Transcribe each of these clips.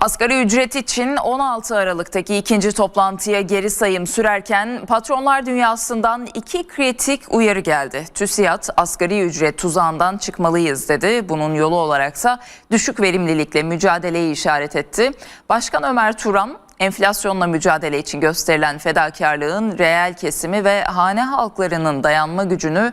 Asgari ücret için 16 Aralık'taki ikinci toplantıya geri sayım sürerken patronlar dünyasından iki kritik uyarı geldi. TÜSİAD asgari ücret tuzağından çıkmalıyız dedi. Bunun yolu olaraksa düşük verimlilikle mücadeleyi işaret etti. Başkan Ömer Turan enflasyonla mücadele için gösterilen fedakarlığın reel kesimi ve hane halklarının dayanma gücünü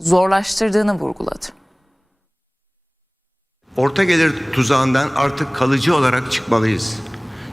zorlaştırdığını vurguladı. Orta gelir tuzağından artık kalıcı olarak çıkmalıyız.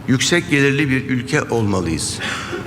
Yüksek gelirli bir ülke olmalıyız.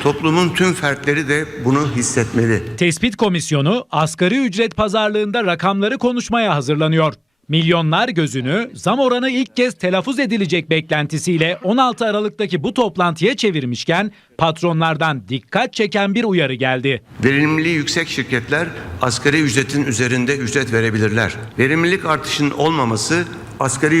Toplumun tüm fertleri de bunu hissetmeli. Tespit Komisyonu asgari ücret pazarlığında rakamları konuşmaya hazırlanıyor. Milyonlar gözünü zam oranı ilk kez telaffuz edilecek beklentisiyle 16 Aralık'taki bu toplantıya çevirmişken patronlardan dikkat çeken bir uyarı geldi. Verimliliği yüksek şirketler asgari ücretin üzerinde ücret verebilirler. Verimlilik artışının olmaması asgari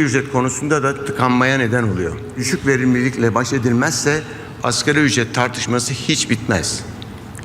ücret konusunda da tıkanmaya neden oluyor. Düşük verimlilikle baş edilmezse asgari ücret tartışması hiç bitmez.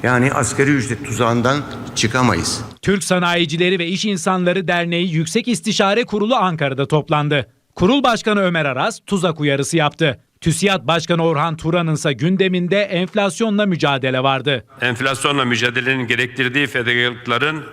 Yani asgari ücret tuzağından çıkamayız. Türk Sanayicileri ve İş İnsanları Derneği Yüksek İstişare Kurulu Ankara'da toplandı. Kurul Başkanı Ömer Aras tuzak uyarısı yaptı. TÜSİAD Başkanı Orhan Turan'ın ise gündeminde enflasyonla mücadele vardı. enflasyonla mücadelenin gerektirdiği fedakarlıkların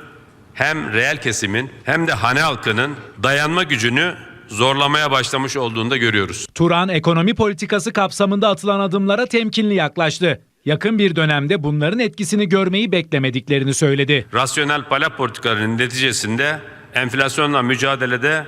hem reel kesimin hem de hane halkının dayanma gücünü zorlamaya başlamış olduğunu da görüyoruz. Turan ekonomi politikası kapsamında atılan adımlara temkinli yaklaştı. Yakın bir dönemde bunların etkisini görmeyi beklemediklerini söyledi. Rasyonel para politikalarının neticesinde enflasyonla mücadelede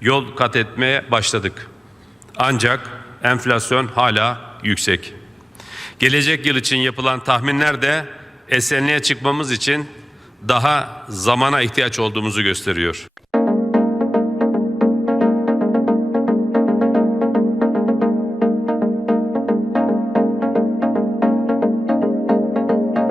yol kat etmeye başladık. Ancak enflasyon hala yüksek. Gelecek yıl için yapılan tahminler de esenliğe çıkmamız için daha zamana ihtiyaç olduğumuzu gösteriyor.